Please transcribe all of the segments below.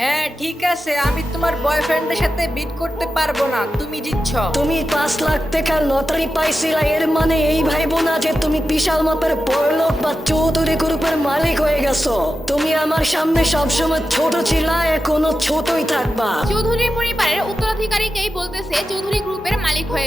হ্যাঁ ঠিক আছে আমি তোমার বয়ফ্রেন্ডের সাথে বিট করতে পারব না তুমি জিতছ। তুমি পাঁচ লাখ টাকা লটারি পাইছিলা এর মানে এই ভাইবো না যে তুমি বিশাল মাপের বড়লোক বা চৌধুরী গ্রুপের মালিক হয়ে গেছো। তুমি আমার সামনে সবসময় ছোট ছিলা এখনও ছোটই থাকবা। চৌধুরী পরিবারের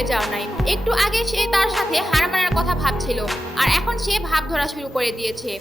হয়ে যাও নাই। একটু আগে সে তার সাথে হার মারার কথা ভাবছিল আর এখন সে ভাব ধরা শুরু করে দিয়েছে।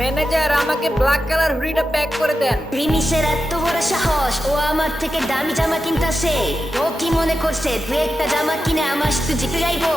ম্যানেজার আমাকে ব্ল্যাক কালার হুডিটা প্যাক করে দেন। প্রিমিসের এত বড় সাহস ও আমার থেকে দামি জামা কিনতেছে। ও কি মনে করছে দু একটা জামা কিনে আমার সাথে জিতে যাইবো?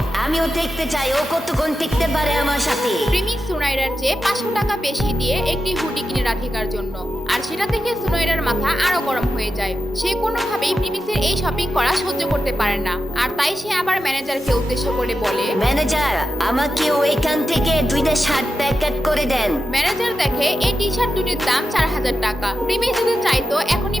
আমিও দেখতে চাই ও কতক্ষণ টিকতে পারে আমার সাথে? প্রিমিস সুনাইরার চেয়ে পাঁচশো টাকা বেশি দিয়ে একটি হুডি কিনে রাধিকার জন্য। আর সেটা দেখে সুনাইরার মাথা আরও গরম হয়ে যায়। সে কোনোভাবেই প্রিমিসের এই শপিং করা সহ্য করতে পারে না। আর তাই সে আবার ম্যানেজারকে উদ্দেশ্য করে বলে ম্যানেজার আমাকে ওইখান থেকে দুইটা শার্ট প্যাকেট করে দেন। ম্যানেজার দেখে এই টি শার্ট দুটির দাম চার হাজার টাকা। প্রিমিস যদি চাইতো এখনই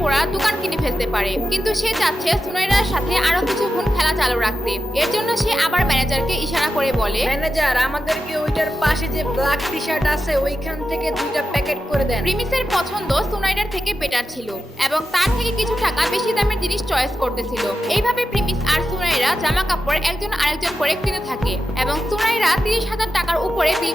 পড়া দোকান কিনে ফেলতে পারে। কিন্তু সে চাচ্ছে সুনাইরার সাথে আরও কিছুক্ষণ খেলা চালু রাখতে। এর জন্য সে আবার ম্যানেজারকে ইশারা করে বলে ম্যানেজার আমাদেরকে ওইটার পাশে যে ব্ল্যাক টি শার্ট আছে ওইখান থেকে দুইটা প্যাকেট করে দেন। প্রিমিসের পছন্দ সুনাইডার থেকে বেটার ছিল এবং তার থেকে কিছু টাকা বেশি দামের জিনিস চয়েস করতেছিল। এইভাবে প্রিমিস আর সোনাইরা জামা কাপড় একজন আরেকজন করে কিনে থাকে এবং সোনাইরা তিরিশ হাজার টাকার উপরে বিল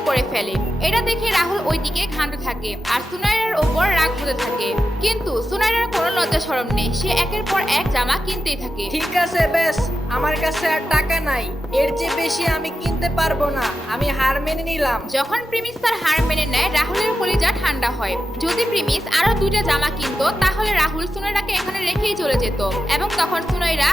করে ফেলে। এটা দেখে রাহুল ওইদিকে ঘাঁটতে থাকে আর সুনাইরার ওপর রাগ হতে থাকে। কিন্তু সুনাইরার কোনো লজ্জা সরম নেই। সে একের পর এক জামা কিনতেই থাকে। ঠিক আছে বেশ। আমার কাছে আর টাকা নাই। এর চেয়ে বেশি আমি কিনতে পারব না। আমি হার মেনে নিলাম। যখন প্রিমিস তার হার মেনে নেয় রাহুলের কলিজা ঠান্ডা হয়। যদি প্রিমিস আরও দুইটা জামা কিনতো তাহলে রাহুল সুনাইরাকে এখানে রেখেই চলে যেত এবং তখন সুনাইরা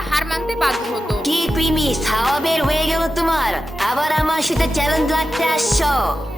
হার মানতে বাধ্য হতো। কি প্রিমিস? হাওয়া বের হয়ে গেল তোমার। আবার আমার সাথে চ্যালেঞ্জ লাগতে আসছো।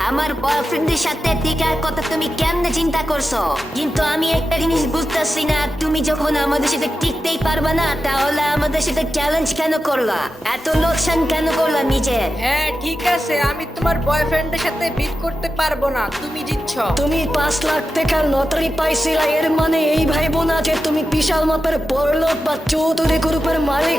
আমার বয়ফ্রেন্ডের সাথে টিকার কথা তুমি কেমনে চিন্তা করছ? কিন্তু আমি একটা জিনিস বুঝতেছি না। তুমি যখন আমাদের সাথে টিকতেই পারবে না তাহলে আমাদের সাথে চ্যালেঞ্জ কেন করলা এত লোকসান কেন করলা নিজের হ্যাঁ ঠিক আছে। আমি তোমার বয়ফ্রেন্ডের সাথে বিট করতে পারব না। তুমি জিতছ। তুমি পাঁচ লাখ টাকার লটারি পাইছিলা এর মানে এই ভাইবো না যে তুমি বিশাল মাপের বড়লোক বা চৌধুরী গ্রুপের মালিক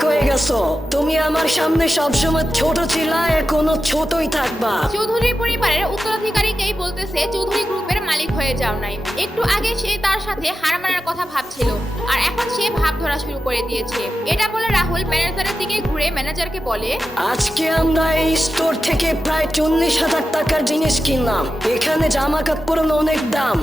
হয়ে গেছো। তুমি আমার সামনে সবসময় ছোট ছিলা এখনও ছোটই থাকবা। চৌধুরী পরিবারের উত্তরাধিকারীকেই বলতেছে চৌধুরী গ্রুপের মালিক হয়ে যাও নাই। একটু আগে সে তার সাথে হার মারার কথা ভাবছিল আর এখন সে ভাব ধরা শুরু করে দিয়েছে। এটা বলে রাহুল ম্যানেজারের দিকে ঘুরে ম্যানেজারকে বলে আজকে আমরা এই স্টোর থেকে প্রায় চল্লিশ হাজার টাকার জিনিস কিনলাম। এখানে জামা কাপড়ের অনেক দাম।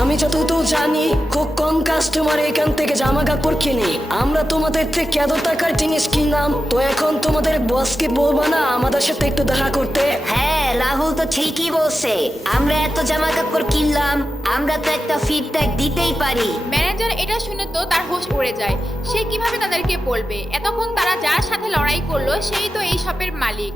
আমি যতদূর জানি খুব কম কাস্টমার এখান থেকে জামা কাপড় কিনি। আমরা তোমাদের থেকে এত টাকার জিনিস কিনলাম তো এখন তোমাদের বসকে বলবা না আমাদের সাথে একটু দেখা করতে। হ্যাঁ রাহুল তো ঠিকই বলছে। আমরা এত জামা কাপড় কিনলাম। আমরা তো একটা ফিডব্যাক দিতেই পারি। ম্যানেজার এটা শুনে তো তার হোশ উড়ে যায়। সে কীভাবে তাদেরকে বলবে? এতক্ষণ তারা যার সাথে লড়াই করল সেই তো এই শপের মালিক।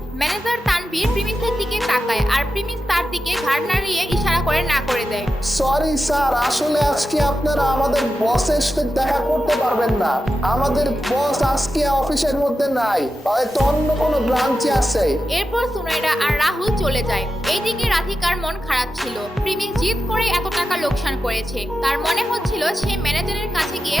ম্যানেজার তানভীর প্রিমিসের দিকে তাকায় আর প্রিমিস তার দিকে ঘাড় নাড়িয়ে ইশারা করে না করে দেয়। সরি স্যার আসলে আজকে আপনারা আমাদের বসের সাথে দেখা করতে পারবেন না। আমাদের বস আজকে অফিসের মধ্যে নাই হয়তো অন্য কোনো ব্রাঞ্চে আছে। এরপর সুনাইরা আর রাহুল চলে যায়। এইদিকে রাধিকার মন খারাপ ছিল। প্রিমিস জিদ করে এত টাকা লোকসান করেছে। তার মনে হচ্ছিল সে ম্যানেজারের কাছে গিয়ে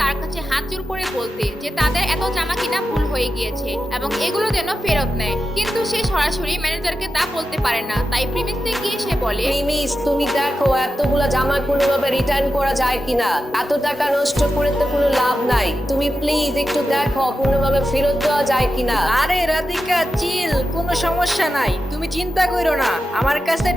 তার কাছে হাত জোর করে বলতে যে তাদের এত জামা কিনা ভুল হয়ে গিয়েছে এবং এগুলো যেন ফেরত নেয়। কিন্তু সে সরাসরি ম্যানেজারকে তা বলতে পারে না। তাই প্রিমিসকে গিয়ে সে বলে প্রিমিস তুমি দেখো এতগুলা জামা কোনোভাবে রিটার্ন করা যায় কিনা? এত টাকা নষ্ট করে তো কোনো লাভ নাই। তুমি প্লিজ একটু দেখো কোনোভাবে ফেরত দেওয়া যায় কিনা? আরে রাধিকা চিল কোনো সমস্যা নাই। তুমি চিন্তা করো না। আমার কাছে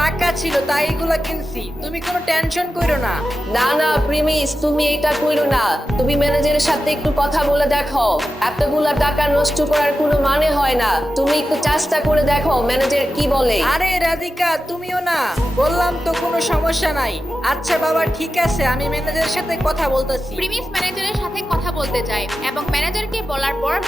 টাকা ছিল তাই এগুলা কিনছি। তুমি কোনো টেনশন করো না। না না প্রিমিস তুমি এটা করো না। তুমি ম্যানেজারের সাথে একটু কথা বলে দেখো। এতগুলা টাকা নষ্ট করার কোনো মানে হয় না। তুমি একটু চেষ্টা করে দেখো ম্যানেজার কি বলে। আরে রাধিকা তুমিও না। বললাম তো কোনো সমস্যা নাই। আচ্ছা বাবা ঠিক আছে আমি ম্যানেজারের সাথে কথা বলতেছি। প্রিমিস ম্যানেজারের সাথে কথা বলতে যায় এবং ম্যানেজারকে বলার পর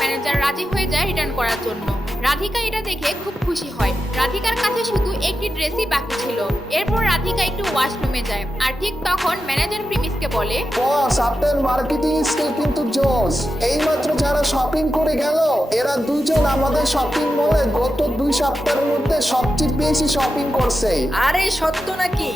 ম্যানেজার রাজি হয়ে যায় রিটার্ন করার জন্য। রাধিকা এটা দেখে খুব খুশি হয়। রাধিকার কাছে শুধু একটি ড্রেসই বাকি ছিল। এরপর রাধিকা একটু ওয়াশরুমে যায়। আর ঠিক তখন ম্যানেজার প্রিমিসকে বলে বস আপনার মার্কেটিং স্কিল কিন্তু জোস। এইমাত্র যারা শপিং করে গেল এরা দুজন আমাদের শপিং মলে গত দুই সপ্তাহের মধ্যে সবচেয়ে বেশি শপিং করছে। আরে সত্য নাকি?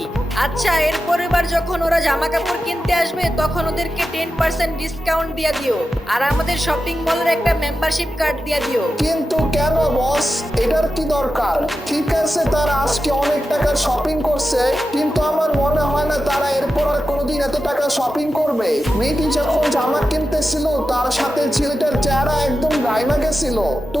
আচ্ছা এরপর এবার যখন ওরা জামা কাপড় কিনতে আসবে তখন ওদেরকে টেন পার্সেন্ট ডিসকাউন্ট দিয়ে দিও। আর আমাদের শপিং মলের একটা মেম্বারশিপ কার্ড দিয়ে দিও। কিন্তু কেন বস এটার কি দরকার? ঠিক আছে তারা আজকে অনেক টাকার শপিং করছে কিন্তু আমার মনে হয় না তারা এরপর আর কোনোদিন এত টাকা শপিং করবে। মেয়েটি যখন জামা কিনতেছিল তার সাথে ছেলেটার চেহারা একদম গাইমা গেছিল। তো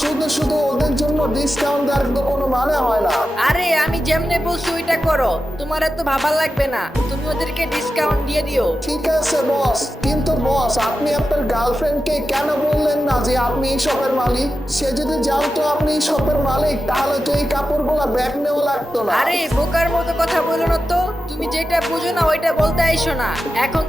শুধু শুধু ওদের জন্য ডিসকাউন্ট দেওয়ার তো কোনো মানে হয় না। আরে আমি যেমনে বলছি ওইটা করো। তোমার এত ভাবা লাগবে না। তুমি ওদেরকে ডিসকাউন্ট দিয়ে দিও। ঠিক আছে বস কিন্তু বস আপনি আপনার গার্লফ্রেন্ডকে কেন বললেন না যে আপনি এই শপের মালিক? সে যদি জানতো আপনি এই শপের মালিক তাহলে তো এই কাপড়গুলো ব্যাগ নেওয়া লাগতো না। আরে বোকার মতো কথা বলো না তো। তুমি যেটা বুঝো না ওইটা বলতে আইসো না। এখন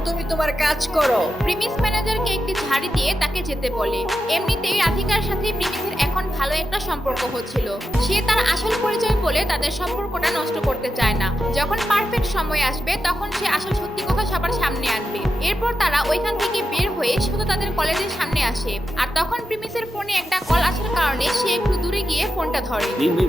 তুমি তোমার কাজ করো। প্রিমিস ম্যানেজারকে একটি ঝাড়ি দিয়ে তাকে যেতে বলে। এমনিতেই রাধিকার সাথে প্রিমিসের এখন একটা সম্পর্ক হচ্ছিল। সে তার আসল পরিচয় বলে তাদের সম্পর্কটা নষ্ট করতে চায় না। যখন পারফেক্ট সময় আসবে, তখন সে আসল সত্যি কথা সবার সামনে আনবে। এরপর তারা ওইখান থেকে বের হয়ে শুধু তাদের কলেজের সামনে আসে। আর তখন প্রিমিসের ফোনে একটা কল আসার কারণে সে একটু দূরে গিয়ে ফোনটা ধরে।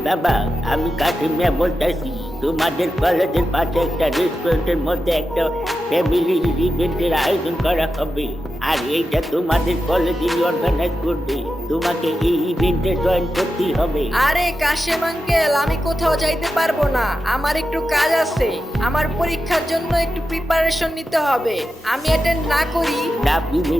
বাবা, আমি কাকিমিয়া বলতেছি, তোমাদের কলেজের পাশে একটা রেস্টুরেন্টের মধ্যে একটা ফ্যামিলি ইভেন্টের আয়োজন করা হবে। আর এইটা তোমাদের কলেজে অর্গানাইজ করবে। তোমাকে এই ইভেন্টে জয়েন করতেই হবে। আরে কাশেম আঙ্কেল আমি কোথাও যাইতে পারব না। আমার একটু কাজ আছে। আমার পরীক্ষার জন্য একটু প্রিপারেশন নিতে হবে। আমি অ্যাটেন্ড না করি। না মিমি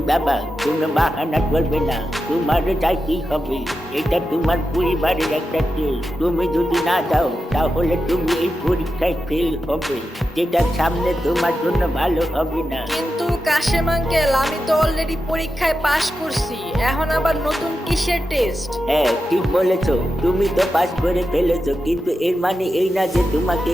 বাবা কোনো বাহানা করবে না। তোমার যাইতেই হবে। এটা তোমার পরিবারের একটা টেল তুমি যদি না যাও তাহলে তুমি এই পরীক্ষায় ফেল হবে। যেটা সামনে তোমার জন্য ভালো হবে না। কিন্তু কাশেম আঙ্কেল আমি তো অলরেডি পরীক্ষায় পাশ করছি। এখন আবার নতুন কিসের টেস্ট হ্যাঁ ঠিক বলেছ। তুমি তো পাস করে ফেলেছো কিন্তু এর মানে এই না যে তোমাকে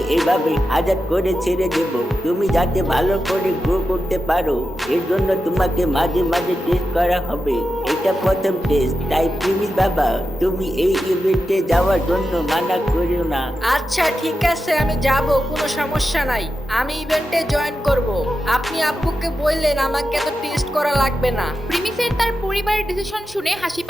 এইভাবে আজাদ করে ছেড়ে দেব। তুমি যাতে ভালো করে গ্রো করতে পারো এর জন্য তোমাকে মাঝে মাঝে টেস্ট করা হবে। এটা প্রথম টেস্ট তাই প্রিমিস বাবা তুমি এই ইভেন্টে যাওয়ার জন্য মানা করিও না। আচ্ছা ঠিক আছে আমি যাব কোনো সমস্যা নাই। আমি ইভেন্টে জয়েন করব। আপনি আব্বুকে বললেন আমাকে এত টেস্ট করা লাগবে না। প্রিমিসের তার পরিবারের ডিসিশন শুনে হাসি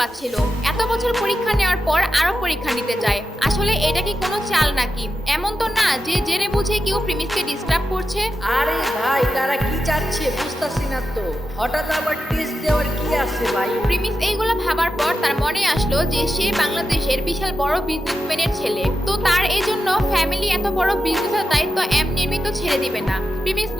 পাচ্ছিল। এত বছর পরীক্ষা নেওয়ার পর আরও পরীক্ষা নিতে যায় আসলে এটা কি কোনো চাল নাকি? এমন তো না যে জেনে বুঝে কেউ প্রিমিসকে ডিস্টার্ব করছে? আরে ভাই তারা কি চাচ্ছে বুঝতাছি না তো। হঠাৎ আবার টেস্ট দেওয়ার কি আছে ভাই? প্রিমিস এইগুলো ভাবার পর তার মনে আসলো যে সে বাংলাদেশের বিশাল বড় বিজনেসম্যানের ছেলে। তো তার এই জন্য ফ্যামিলি এত বড় বিজনেসের দায়িত্ব এমনি এমনি তো ছেড়ে দিবে না। প্রিমিস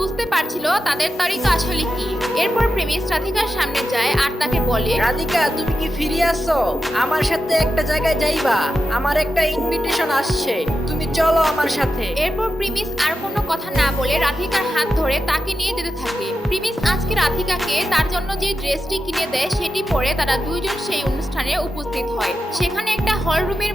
বুঝতে পারছিল তাদের তারিকা আসলে কি। এরপর প্রিমিস রাধিকার সামনে যায় আর তাকে বলে রাধিকা তুমি কি ফিরে আসছো? আমার সাথে একটা জায়গায় যাইবা। আমার একটা ইনভিটেশন আসছে। তুমি চলো আমার সাথে। এরপর প্রিমিস আর কোনো কথা না বলে রাধিকার হাত ধরে তাকে নিয়ে যেতে থাকে। প্রিমিস আজকে রাধিকাকে তার জন্য যে ড্রেসটি কিনে দেয় সেটি পরে তারা দুইজন সেই অনুষ্ঠানে উপস্থিত হয়। সেখানে একটা হল রুমের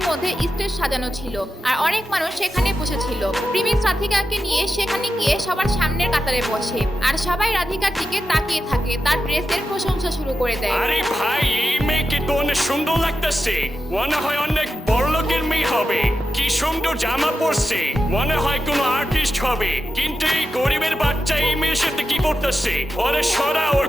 মধ্যে স্টেজ সাজানো ছিল আর অনেক মানুষ সেখানে বসেছিল। প্রিমিস রাধিকাকে নিয়ে সেখানে গিয়ে সবার সামনের কাতারে বসে। আর সবাই রাধিকার দিকে তাকিয়ে থাকে তার ড্রেসের প্রশংসা শুরু করে দেয়। আরে ভাই এই মেয়েকে তো অনেক সুন্দর লাগতেছে? মনে হয় অনেক বড় লোকের মেয়ে হবে। কি সুন্দর জামা পরছে। মনে হয় কোনো আর্টিস্ট হবে। কিন্তু এই গরিবের বাচ্চা এই মেয়ের সাথে কি করতেছে? ওরে সরা ওর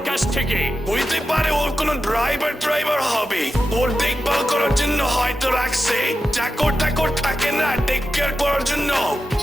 কাছ থেকে। হইতে পারে ওর কোনো ড্রাইভার ড্রাইভার হবে। ওর দেখভাল করার জন্য হয়তো রাখছে চাকর টাকর থাকে না টেক কেয়ার করার জন্য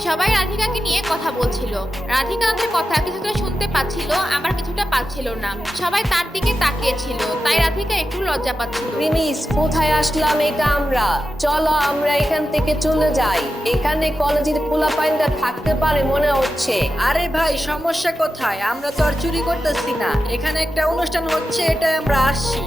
সবাই রাধিকাকে নিয়ে কথা বলছিল। রাধিকা তাদের কথা কিছুটা শুনতে পাচ্ছিল, আবার কিছুটা পাচ্ছিল না। সবাই তার দিকে তাকিয়েছিল, তাই রাধিকা একটু লজ্জা পাচ্ছিল। প্রিমিস, কোথায় আসলাম এটা আমরা? চলো আমরা এখান থেকে চলে যাই। এখানে কলেজের পোলাপাইনটা থাকতে পারে মনে হচ্ছে। আরে ভাই, সমস্যা কোথায়? আমরা তো আর চুরি করতেছি না। এখানে একটা অনুষ্ঠান হচ্ছে এটা আমরা আসছি।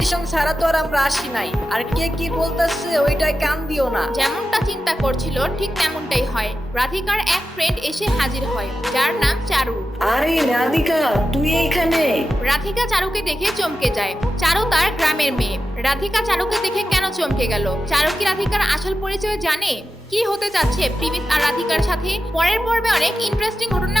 ইনভিটেশন ছাড়া তো আর আমরা আসি নাই। আর কে কি বলতেছে ওইটাই কান দিও না। যেমনটা চিন্তা করছিল ঠিক তেমনটাই হয়। রাধিকার এক ফ্রেন্ড এসে হাজির হয় যার নাম চারু। আরে রাধিকা তুই এইখানে? রাধিকা চারুকে দেখে চমকে যায়। চারু তার গ্রামের মেয়ে। রাধিকা চারুকে দেখে কেন চমকে গেল? চারু কি রাধিকার আসল পরিচয় জানে? কি হতে যাচ্ছে প্রিমিস আর রাধিকার সাথে? পরের পর্বে অনেক ইন্টারেস্টিং ঘটনা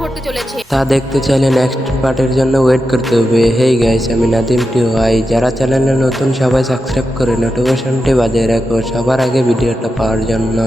ঘটতে চলেছে। তা দেখতে চাইলে নেক্সট পার্টের জন্য ওয়েট করতে হবে। হেই গাইস আমি নাদিম টি ভাই যারা চ্যানেলে নতুন, সবাই সাবস্ক্রাইব করে। নোটিফিকেশনটি বাজিয়ে রাখো। সবার আগে ভিডিওটা পাওয়ার জন্য।